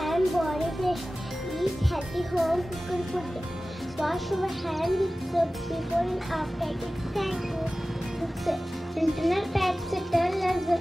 hand body fresh. Eat healthy home cooked food. Wash your hands with soap before and after eating. Thank you. Internal facts tell us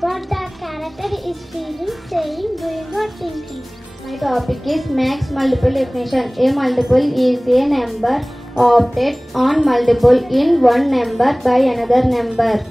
what the character is feeling, saying, doing or thinking. My topic is max multiple definition. A multiple is a number opted on multiple in one number by another number.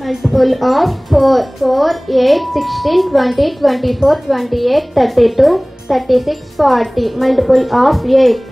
Multiple of four four eight sixteen twenty twenty four twenty eight thirty two thirty six forty multiple of eight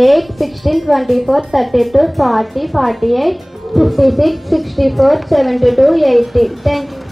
eight sixteen twenty four thirty two forty forty eight fifty six sixty four seventy two eighty thank you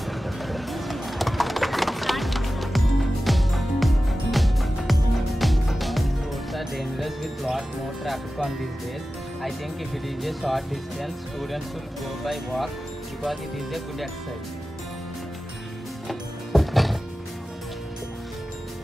dangerous with lot more traffic on these days. I think if it is a short distance, students should go by walk because it is a good exercise.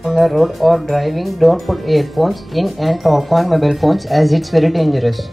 on the road or driving, don't put earphones in and talk on mobile phones as it's very dangerous.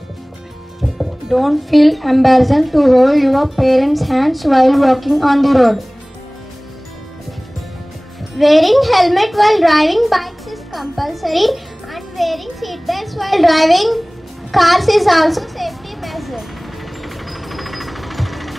Don't feel embarrassed to hold your parents' hands while walking on the road. Wearing helmet while driving bikes is compulsory and wearing seat belts while driving cars is also safety measure.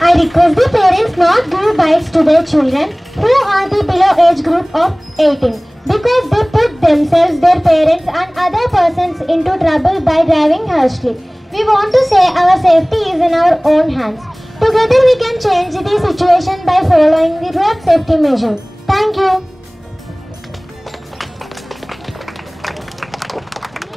I request the parents not give bikes to their children who are the below age group of 18 because they put themselves, their parents and other persons into trouble by driving harshly. We want to say our safety is in our own hands. Together we can change the situation by following the road safety measure. Thank you.